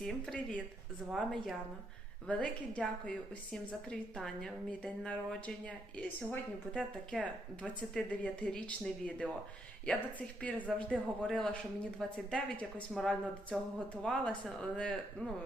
Всім привіт! З вами Яна. Велике дякую усім за привітання в мій день народження. І сьогодні буде таке 29-річне відео. Я до цих пір завжди говорила, що мені 29, якось морально до цього готувалася, але ну,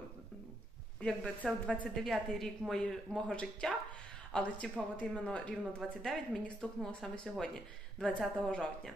якби це 29-й рік мої, мого життя. Але типу, от іменно рівно 29 мені стукнуло саме сьогодні, 20 жовтня.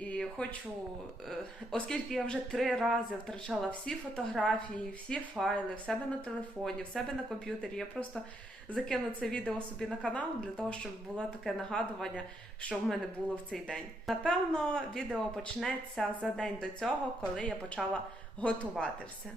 І хочу, е, оскільки я вже три рази втрачала всі фотографії, всі файли в себе на телефоні, в себе на комп'ютері, я просто закину це відео собі на канал для того, щоб було таке нагадування, що в мене було в цей день. Напевно, відео почнеться за день до цього, коли я почала готувати все.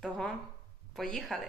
Того поїхали!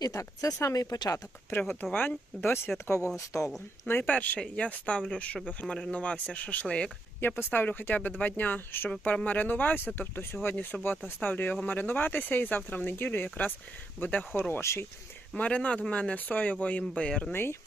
І так, це самий початок приготувань до святкового столу. Найперше я ставлю, щоб маринувався шашлик. Я поставлю хоча б два дня, щоб помаринувався. Тобто сьогодні субота ставлю його маринуватися, і завтра в неділю якраз буде хороший. Маринад в мене соєво-імбирний.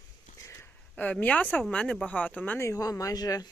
Е, М'яса в мене багато, в мене його майже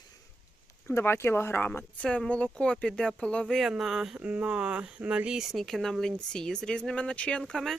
2 кілограма. Це молоко піде половина на налісники на млинці з різними начинками,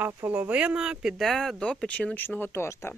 а половина піде до печіночного торта.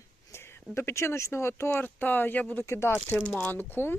До печіночного торта я буду кидати манку.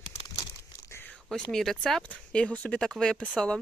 Ось мій рецепт. Я його собі так виписала.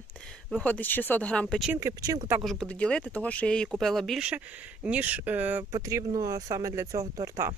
Виходить 600 грам печінки. Печінку також буду ділити, тому що я її купила більше, ніж е, потрібно саме для цього торта.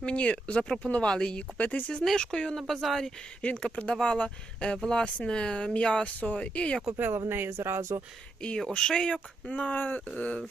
Мені запропонували її купити зі знижкою на базарі. Жінка продавала е, власне м'ясо, і я купила в неї зразу і ошийок на е,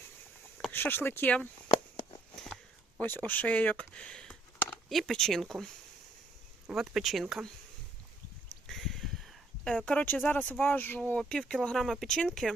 шашлики. Ось ошийок. І печінку. От печінка. Е, Коротше, зараз важу пів кілограма печінки,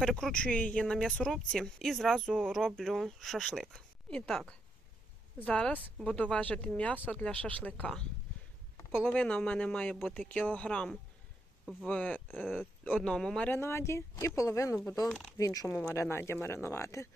перекручую її на м'ясорубці і зразу роблю шашлик. І так, зараз буду важити м'ясо для шашлика. Половина в мене має бути кілограм в е, одному маринаді, і половину буду в іншому маринаді маринувати.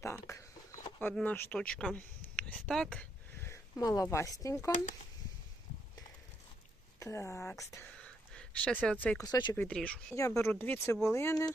Так, одна штучка ось так. Маловастенько. Так. Щас я оцей кусочок відріжу. Я беру дві цибулини,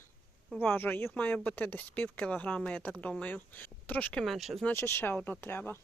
важу, їх має бути десь пів кілограма, я так думаю. Трошки менше, значить ще одну треба.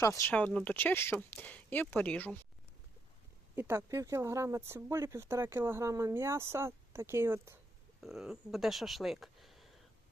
Зараз ще одну дочищу і поріжу. І так, пів кілограма цибулі, півтора кілограма м'яса. Такий от е, буде шашлик.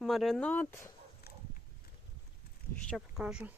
Маринад. Ще покажу.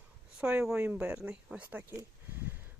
Соєво-імбирний. Ось такий.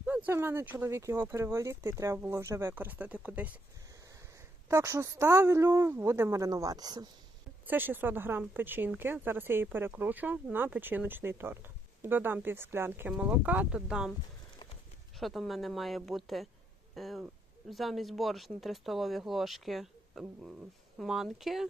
Ну, це в мене чоловік його переволік, і треба було вже використати кудись. Так що ставлю, буде маринуватися. Це 600 грам печінки. Зараз я її перекручу на печіночний торт. Додам пів склянки молока, додам, що там в мене має бути, замість борошна 3 столові ложки манки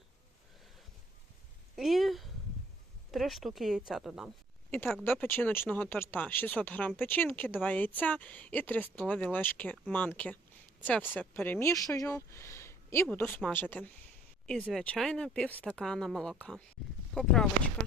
і 3 штуки яйця додам. І так, до печіночного торта 600 грам печінки, 2 яйця і 3 столові ложки манки. Це все перемішую і буду смажити. І, звичайно, пів стакана молока. Поправочка.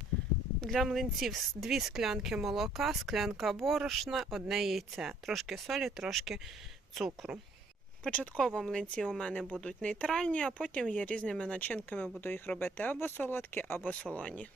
Для млинців 2 склянки молока, склянка борошна, одне яйце. Трошки солі, трошки цукру. Початково млинці у мене будуть нейтральні, а потім я різними начинками буду їх робити або солодкі, або солоні.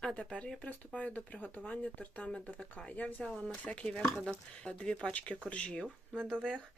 А тепер я приступаю до приготування торта медовика. Я взяла на всякий випадок дві пачки коржів медових.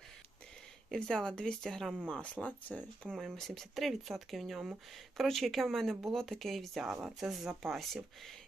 І взяла 200 грам масла, це, по-моєму, 73% в ньому. Коротше, яке в мене було, таке і взяла. Це з запасів.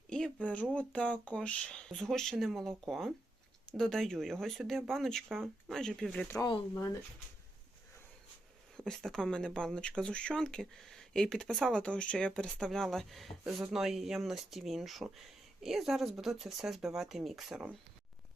І беру також згущене молоко, додаю його сюди. Баночка майже півлітрова в мене. Ось така в мене баночка згущенки. Я її підписала, того, що я переставляла з одної ємності в іншу. І зараз буду це все збивати міксером.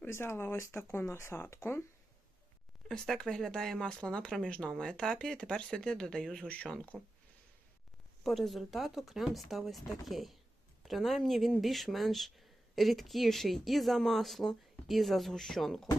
Взяла ось таку насадку. Ось так виглядає масло на проміжному етапі. І тепер сюди додаю згущенку. По результату крем став ось такий. Принаймні він більш-менш рідкіший і за масло, і за згущенку.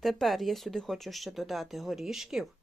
Тепер я сюди хочу ще додати горішків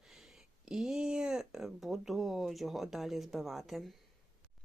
і буду його далі збивати.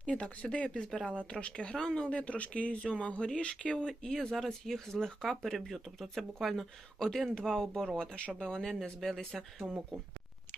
І так, сюди я підзбирала трошки гранули, трошки ізюма горішків, і зараз їх злегка переб'ю. Тобто це буквально один-два обороти, щоб вони не збилися в муку.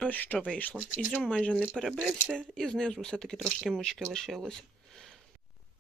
Ось що вийшло. Ізюм майже не перебився, і знизу все-таки трошки мучки лишилося.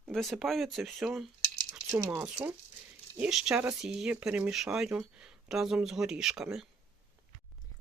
Висипаю це все цю масу і ще раз її перемішаю разом з горішками.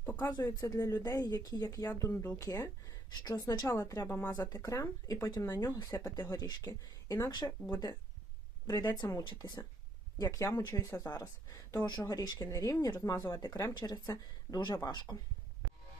Показую це для людей, які, як я, дундуки, що спочатку треба мазати крем і потім на нього сипати горішки. Інакше буде прийдеться мучитися, як я мучуюся зараз. Того, що горішки не рівні, розмазувати крем через це дуже важко.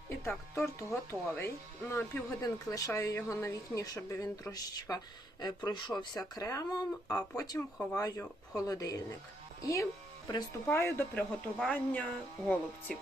І так, торт готовий. На півгодинки лишаю його на вікні, щоб він трошечки е, пройшовся кремом, а потім ховаю в холодильник. І приступаю до приготування голубців.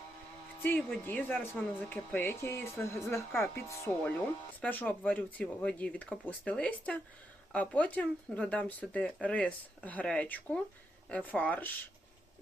В цій воді зараз вона закипить, я її злегка підсолю. Спершу обварю в цій воді від капусти листя, а потім додам сюди рис, гречку, е, фарш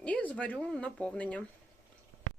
і зварю наповнення.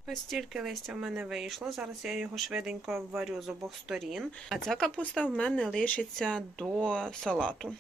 Ось стільки листя в мене вийшло. Зараз я його швиденько обварю з обох сторін. А ця капуста в мене лишиться до салату.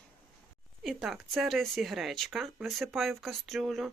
І так, це рис і гречка. Висипаю в кастрюлю.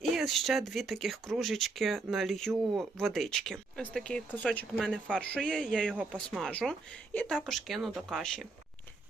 І ще дві таких кружечки налью водички. Ось такий кусочок в мене фаршу є, я його посмажу і також кину до каші.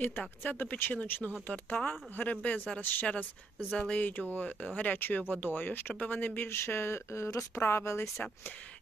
І так, це до печіночного торта. Гриби зараз ще раз залию е, гарячою водою, щоб вони більше е, розправилися.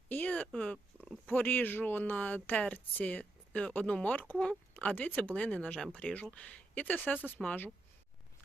І е, поріжу на терці одну моркву, а дві цибулини ножем поріжу. І це все засмажу.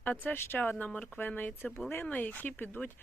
А це ще одна морквина і цибулина, які підуть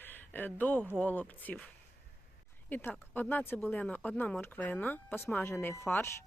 до голубців. І так, одна цибулина, одна морквина, посмажений фарш.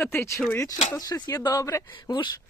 Коти чують, що тут щось є добре. Уж.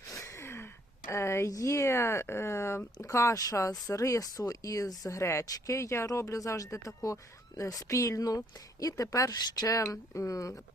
Е, Є е, каша з рису і з гречки. Я роблю завжди таку е, спільну. І тепер ще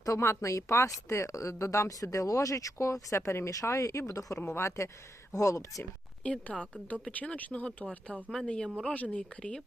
томатної пасти е, додам сюди ложечку, все перемішаю і буду формувати голубці. І так, до печіночного торта в мене є морожений кріп,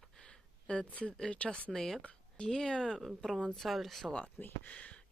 часник, є провансаль салатний.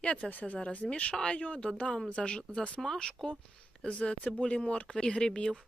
Я це все зараз змішаю, додам засмажку з цибулі, моркви і грибів.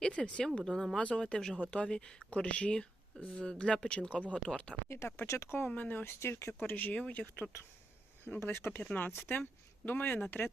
І цим всім буду намазувати вже готові коржі для печінкового торта. І так, початково у мене ось стільки коржів, їх тут близько 15. Думаю, на три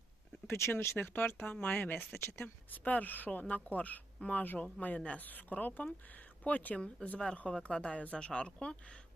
печіночних торта має вистачити. Спершу на корж мажу майонез з кропом, потім зверху викладаю зажарку,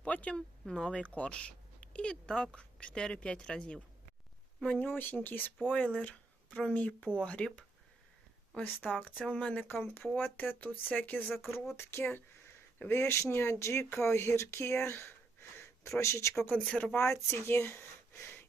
потім новий корж. І так 4-5 разів. Манюсінький спойлер про мій погріб. Ось так. Це у мене компоти, тут всякі закрутки, вишня, джіка, огірки, трошечка консервації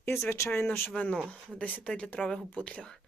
і, звичайно ж, вино в 10-літрових бутлях.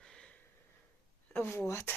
Вот.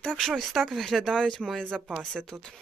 Так що ось так виглядають мої запаси тут.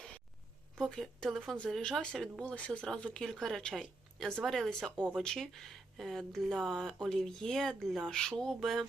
Поки телефон заряджався, відбулося зразу кілька речей. Зварилися овочі для олів'є, для шуби.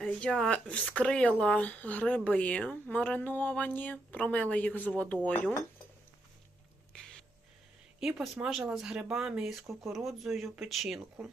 Е, Я вскрила гриби мариновані, промила їх з водою. І посмажила з грибами і з кукурудзою печінку.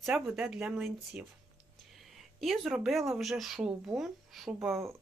Це буде для млинців. І зробила вже шубу. Шуба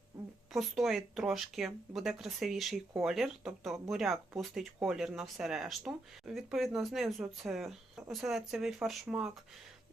постоїть трошки, буде красивіший колір, тобто буряк пустить колір на все решту. Відповідно, знизу це оселедцевий фаршмак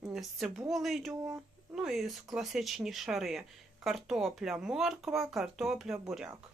з цибулею, ну і класичні шари. Картопля, морква, картопля, буряк.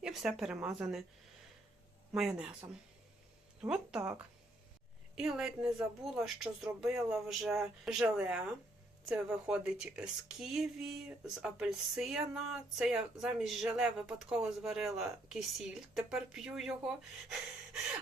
І все перемазане майонезом. От так. І ледь не забула, що зробила вже желе. Це виходить з ківі, з апельсина. Це я замість желе випадково зварила кисіль, тепер п'ю його.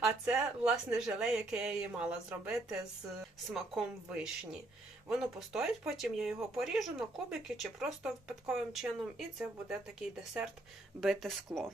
А це, власне, желе, яке я її мала зробити з смаком вишні. Воно постоїть, потім я його поріжу на кубики чи просто випадковим чином, і це буде такий десерт бите скло.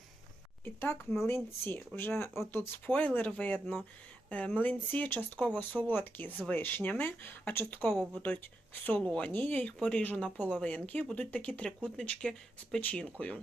І так, млинці. Вже отут спойлер видно. Е, Млинці частково солодкі з вишнями, а частково будуть солоні. Я їх поріжу на половинки, будуть такі трикутнички з печінкою.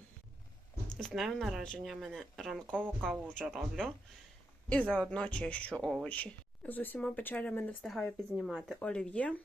З днем народження мене ранкову каву вже роблю. І заодно чищу овочі. З усіма печалями не встигаю підзнімати олів'є.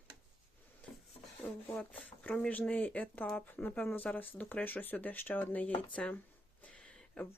От, проміжний етап. Напевно, зараз докришу сюди ще одне яйце.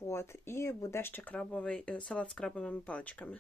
От, і буде ще крабовий е, салат з крабовими паличками.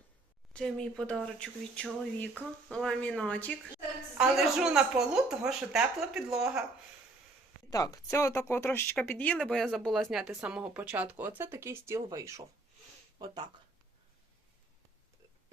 Це мій подарочок від чоловіка, ламінатик. А лежу на полу, того що тепла підлога. Так, цього такого трошечки під'їли, бо я забула зняти з самого початку. Оце такий стіл вийшов. Отак.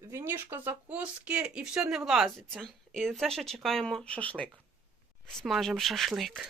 Вінішко закуски і все не влазиться. І це ще чекаємо шашлик. Смажемо шашлик.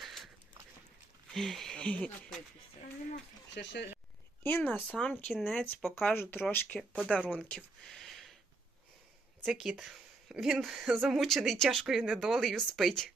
І на сам кінець покажу трошки подарунків. Це кіт. Він замучений тяжкою недолею спить.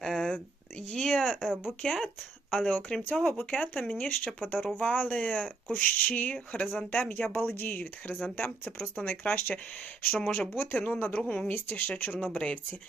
Е, є е, букет, але окрім цього букета мені ще подарували кущі хризантем. Я балдію від хризантем. Це просто найкраще, що може бути. Ну, на другому місці ще чорнобривці.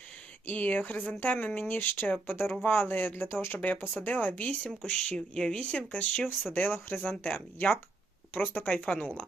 І хризантеми мені ще подарували для того, щоб я посадила 8 кущів. Я 8 кущів садила хризантем. Як просто кайфанула.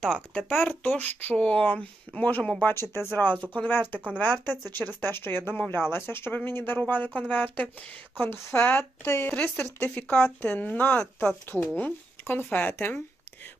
Так, тепер то, що можемо бачити зразу конверти, конверти. Це через те, що я домовлялася, щоб мені дарували конверти. Конфети, три сертифікати на тату. Конфети.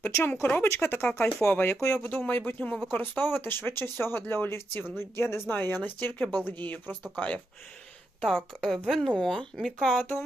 Причому коробочка така кайфова, яку я буду в майбутньому використовувати швидше всього для олівців. Ну, я не знаю, я настільки балдію, просто кайф. Так, е, вино Мікадо.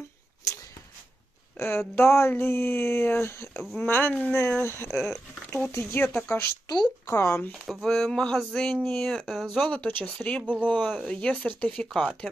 Е, Далі в мене е, тут є така штука в магазині е, золото чи срібло, є сертифікати.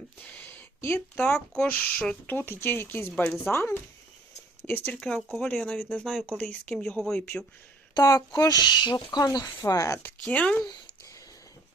І також тут є якийсь бальзам. Є стільки алкоголю, я навіть не знаю, коли і з ким його вип'ю. Також конфетки.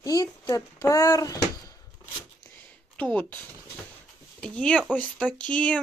І тепер тут є ось такі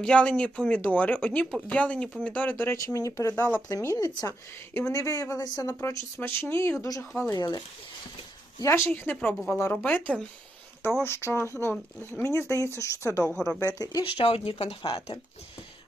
в'ялені помідори. Одні в'ялені помідори, до речі, мені передала племінниця, і вони виявилися напрочуд смачні, їх дуже хвалили. Я ще їх не пробувала робити, тому що ну, мені здається, що це довго робити. І ще одні конфети.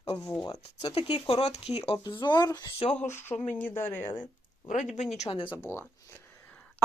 Вот. Це такий короткий обзор всього, що мені дарили. Вроді би нічого не забула.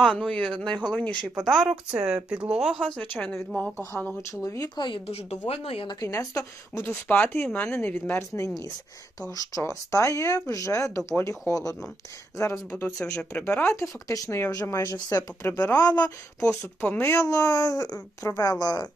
А, ну і найголовніший подарок це підлога, звичайно, від мого коханого чоловіка. Я дуже довольна. Я накінець-то буду спати і в мене не відмерзне ніс. Тому що стає вже доволі холодно. Зараз буду це вже прибирати. Фактично, я вже майже все поприбирала, посуд помила, провела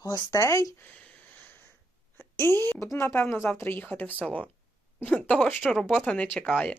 гостей. І буду, напевно, завтра їхати в село. Того, що робота не чекає.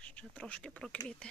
Ще трошки про квіти.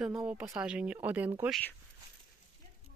Це новопосаджені один кущ,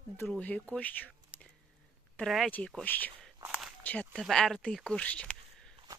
другий кущ, третій кущ, четвертий кущ,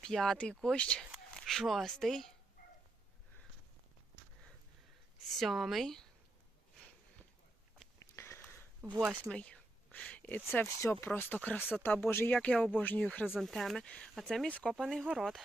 п'ятий кущ, шостий, сьомий, восьмий. І це все просто красота. Боже, як я обожнюю хризантеми. А це мій скопаний город.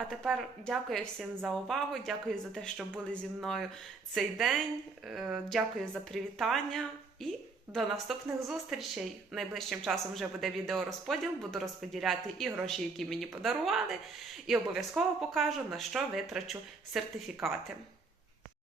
А тепер дякую всім за увагу. Дякую за те, що були зі мною цей день. Е, Дякую за привітання і до наступних зустрічей. Найближчим часом вже буде відеорозподіл. Буду розподіляти і гроші, які мені подарували, і обов'язково покажу, на що витрачу сертифікати.